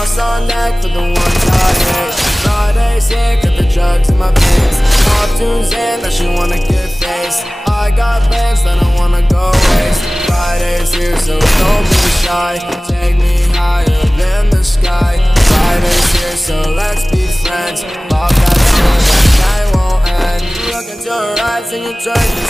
on deck for the ones I hate. Friday's here, got the drugs in my veins. Pop tunes in that she wanna get face. I got plans that I wanna go waste. Friday's here, so don't be shy. Take me higher than the sky. Friday's here, so let's be friends. Pop that pill, that night won't end. Look into her eyes and you turn.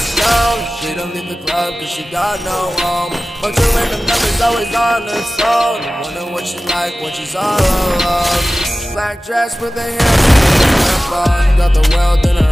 She don't leave the club cause she got no home. But your random numbers always on her phone. Wonder what she like when she's all alone. Black dress with a hair. Got the world in her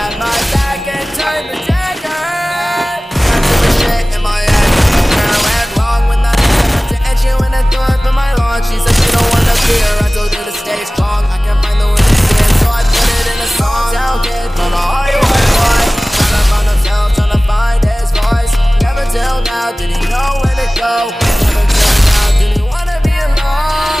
go. Never did he wanna be alone.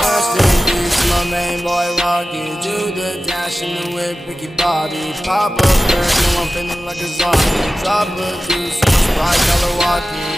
Peace, my main boy Rocky. Do the dash in the whip, Ricky Bobby. Pop up bird, now I'm feeling like a zombie. Drop a deuce, sprite color walkie.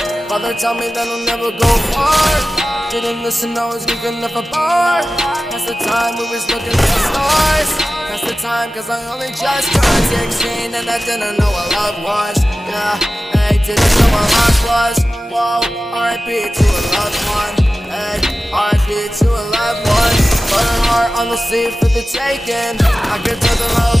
Father tell me that I'll never go far. Didn't listen, I was looking up bar. That's the time we was looking at the stars. That's the time, cause I only just turned 16 and I didn't know what love was. Yeah, hey, didn't know what love was. Whoa, RIP to a loved one. Hey, RIP to a loved one. Her heart on the seat for the taking. I could tell the whole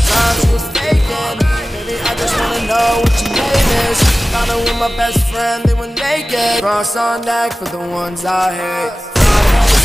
time she was faking. Baby, I just wanna know what your name is. Got her with my best friend, they were naked. Cross on deck for the ones I hate.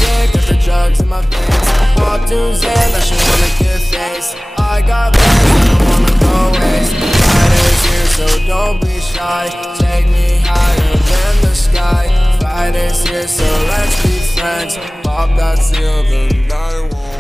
Here, got the drugs in my veins. Pop tunes in, that she wanna get face. I got plans, I don't wanna go waste. Here, so don't be shy. Here, so let's be friends. Pop that seal, the night won't